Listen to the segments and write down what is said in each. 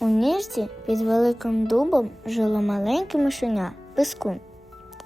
У ніжці під великим дубом жило маленьке мишеня пискун.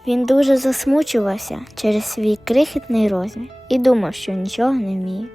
Він дуже засмучувався через свій крихітний розмір і думав, що нічого не вміє.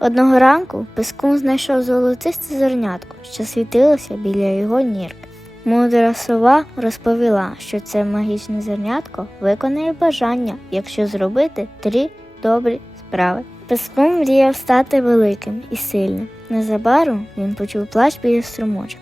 Одного ранку пискун знайшов золотисте зернятко, що світилося біля його нірки. Мудра сова розповіла, що це магічне зернятко виконає бажання, якщо зробити три добрі справи. Пискун мріяв стати великим і сильним. Незабаром він почув плач біля струмочок.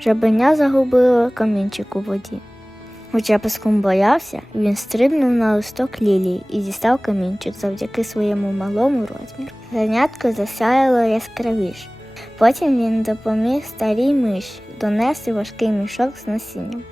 Жабеня загубило камінчик у воді. Хоча пискун боявся, він стрибнув на листок лілії і дістав камінчик завдяки своєму малому розміру. Зернятко засяяло яскравіше. Потім він допоміг старій миші донести важкий мішок з насінням.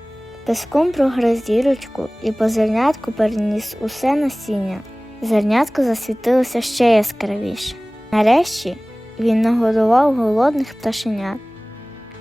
Пискун прогриз дірочку і по зернятку переніс усе насіння. Зернятко засвітилося ще яскравіше. Нарешті він нагодував голодних пташенят,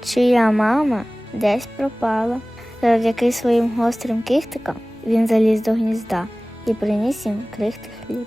чия мама десь пропала. Завдяки своїм гострим кіхтикам він заліз до гнізда і приніс їм крихти хліб.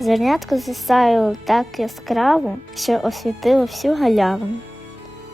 Зернятко засяяло так яскраво, що освітило всю галявину.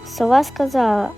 Сова сказала,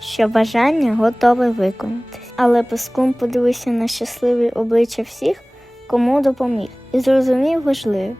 що бажання готове виконатись, але пискун подивився на щасливі обличчя всіх, кому допоміг, і зрозумів важливе.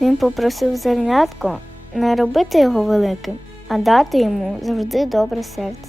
Він попросив зернятко не робити його великим, а дати йому завжди добре серце.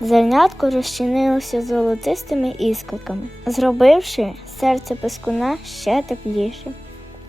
Зернятко розчинилося золотистими іскорками, зробивши серце пескуна ще теплішим.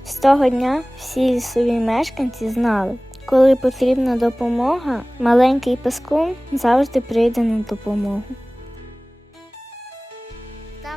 З того дня всі лісові мешканці знали, коли потрібна допомога, маленький пескун завжди прийде на допомогу.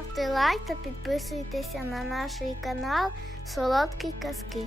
Ставте лайк та підписуйтеся на наш канал Солодкі казки.